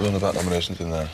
None about nominations in there.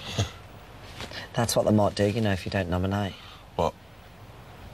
That's what they might do, you know, if you don't nominate. What?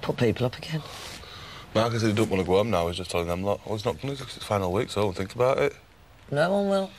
Put people up again. Marcus said he don't want to go home now. He's just telling them, look, well, he's not going to it's final week, so don't think about it. No one will.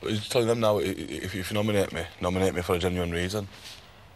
But he's telling them now, i- i- if, if you nominate me, nominate me for a genuine reason.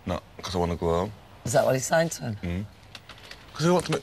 Not because I want to go home. Is that what he's saying to him? Mm. Because he wants to make...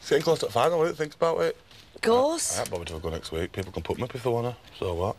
It's getting close to the final, will it? Think about it. Of course. I ain't bothered to go next week. People can put me up if they want to. So what?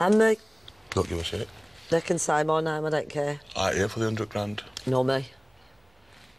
And me. Don't give a shit. They can say my name, I don't care. I here for the 100 grand. Nor me.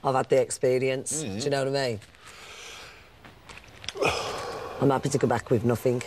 I've had the experience. Do mm-hmm. you know what I mean? I'm happy to go back with nothing.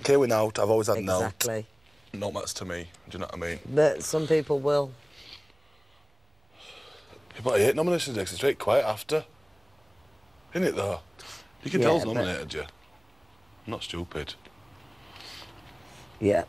Okay, we're out. I've always had Exactly. no. No matters to me. Do you know what I mean? But some people will. But I hate nominations next. It's straight quiet after. Isn't it, though? You can Yeah, tell but- nominated you. I'm not stupid. Yeah.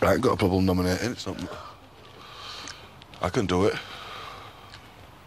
I ain't got a problem nominating. It's not. I can do it.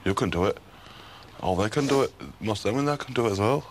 You can do it. All they can do it. Most of them in there can do it as well.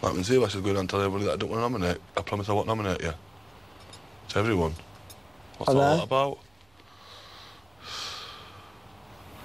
Like when see if I should go down and tell everybody that I don't want to nominate. I promise I won't nominate you. To everyone. What's I all that about?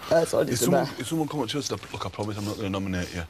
That's what If it's someone, about. if someone come up to you and said, look, I promise I'm not going to nominate you.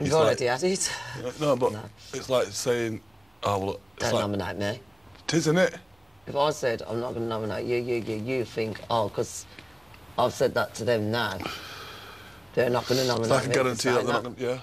You've already like, had it. No, but No. it's like saying, oh, well, Don't like, nominate me. it is, isn't it? If I said I'm not going to nominate you, you, you, you think, oh, because I've said that to them now, they're not going to nominate me. I can guarantee that they're not going to, yeah.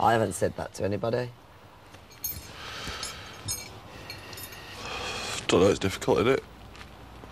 I haven't said that to anybody. Don't know, it's difficult, isn't it?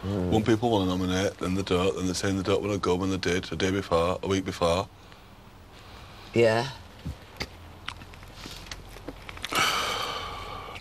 Hmm. One people want to nominate, then they don't, then they're saying they don't want to go when they did, a day before, a week before. Yeah.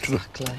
Do you know- Exactly.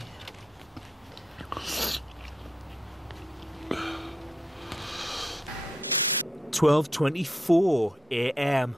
Twelve twenty-four a.m.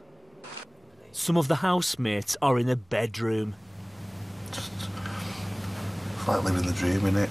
Some of the housemates are in the bedroom. It's like living the dream, innit?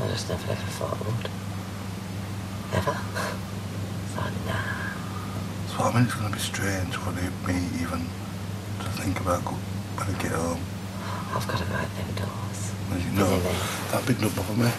I just never ever thought I would. Ever. So, nah. So I mean, it's going to be strange for me even to think about when I get home. I've got to go out them doors. As you know, me. that big nut bother me.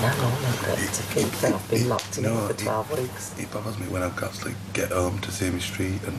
No, no, no, but It- to think that I've been it- locked in no, for it- 12 weeks. It bothers me when I've got to like, get home to see my street and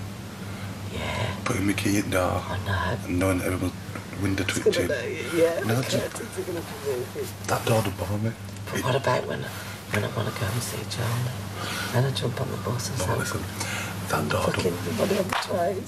Yeah, putting my key in the door I know. and knowing that everyone's window It's twitching. gonna yeah, No, the it's- curtains gonna be. That door doesn't bother me. But It- what about when, when I want to go and see Charlie? Then I jump on the bus and no, say, listen, that door fucking everybody on the train.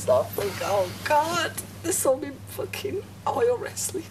Oh God, there's so many fucking oil wrestling.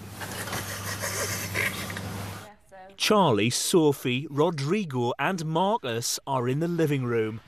Charlie, Sophie, Rodrigo, and Marcus are in the living room.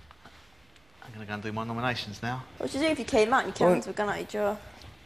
I'm gonna go and do my nominations now. What would you do if you came out and your Karens were gone out your jaw?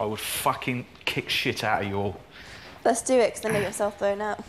I would fucking kick shit out of you all. Let's do it, because then you get yourself thrown out.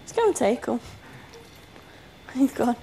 Let's go and take them. He's gone.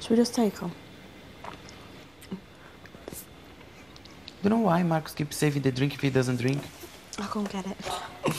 Should we just take them? Don't know why Marcus keeps saving the drink if he doesn't drink. I can't get it.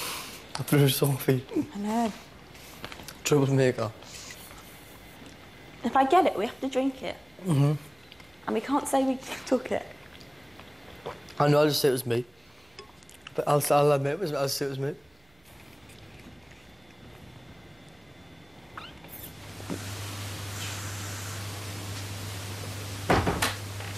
Through Sophie. I know. Troublemaker. If I get it, we have to drink it. Mm-hmm. And we can't say we took it. I know, I'll just say it was me. But I'll, I'll admit it was, I'll say it was me.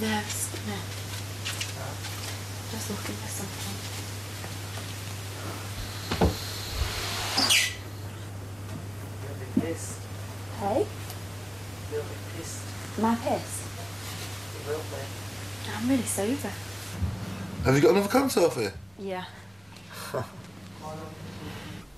Nerves, no. Just looking for something. Hey? Am I pissed? My piss? You will be. I'm really sober. Have you got another can, Sophie? Yeah.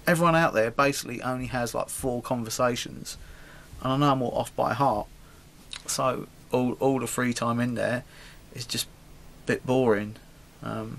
Everyone out there basically only has like four conversations, and I know I'm all off by heart. So all all the free time in there is just a bit boring. Um,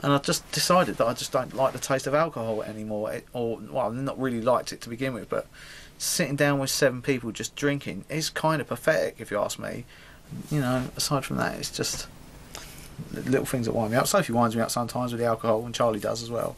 and I just decided that I just don't like the taste of alcohol anymore. It, or well, I've not really liked it to begin with, but sitting down with seven people just drinking is kind of pathetic, if you ask me. You know, aside from that, it's just little things that wind me up. Sophie winds me up sometimes with the alcohol, and Charlie does as well.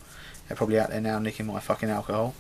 They're probably out there now nicking my fucking alcohol.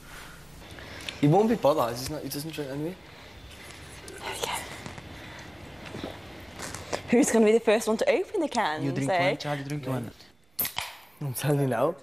He won't be bothered. He's not. He doesn't drink anyway. Okay. Who's going to be the first one to open the can? You drink say? one, Charlie drink one. I'm telling you now.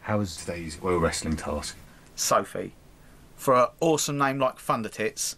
How was today's oil wrestling task? Sophie. For an awesome name like Thunder Tits,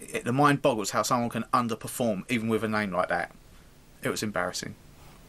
it, the mind boggles how someone can underperform even with a name like that. It was embarrassing.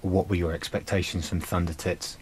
What were your expectations from Thunder Tits?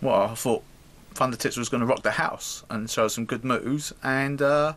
Well, I thought Thunder Tits was going to rock the house and show some good moves and, uh,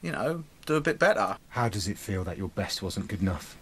you know, do a bit better. How does it feel that your best wasn't good enough?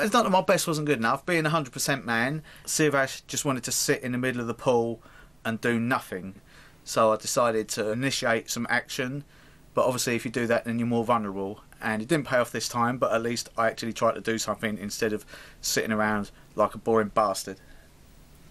It's not that my best wasn't good enough. Being a 100% man, Sivash just wanted to sit in the middle of the pool and do nothing. So I decided to initiate some action. But obviously, if you do that, then you're more vulnerable. And it didn't pay off this time, but at least I actually tried to do something instead of sitting around like a boring bastard.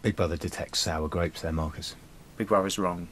Big Brother detects sour grapes there, Marcus. Big Brother's wrong.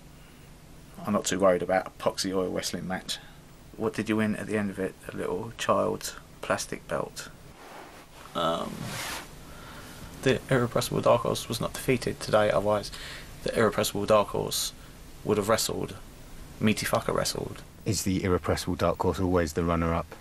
I'm not too worried about a poxy oil wrestling match. What did you win at the end of it? A little child's plastic belt. Um, the irrepressible Dark Horse was not defeated today, otherwise, the irrepressible Dark Horse would have wrestled. Meaty fucker wrestled. Is the irrepressible Dark Horse always the runner up?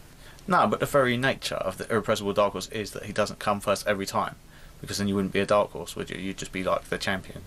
No, but the very nature of the irrepressible Dark Horse is that he doesn't come first every time. Because then you wouldn't be a Dark Horse, would you? You'd just be like the champion.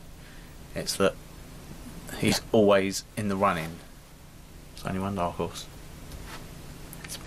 It's that he's always in the running. There's only one Dark Horse. It's me.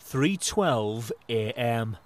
3:12 a.m.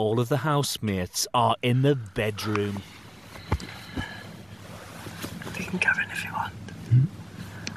All of the housemates are in the bedroom. You can in if you want.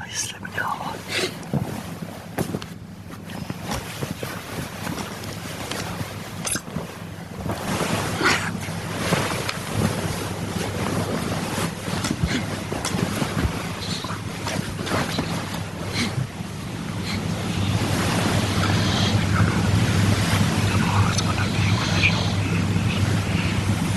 I just.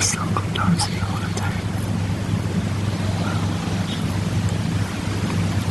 I still come down to you all the time.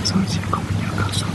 As long as you come in your castle.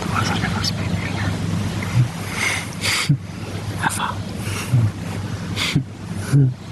Otherwise I'll never speak to Ever.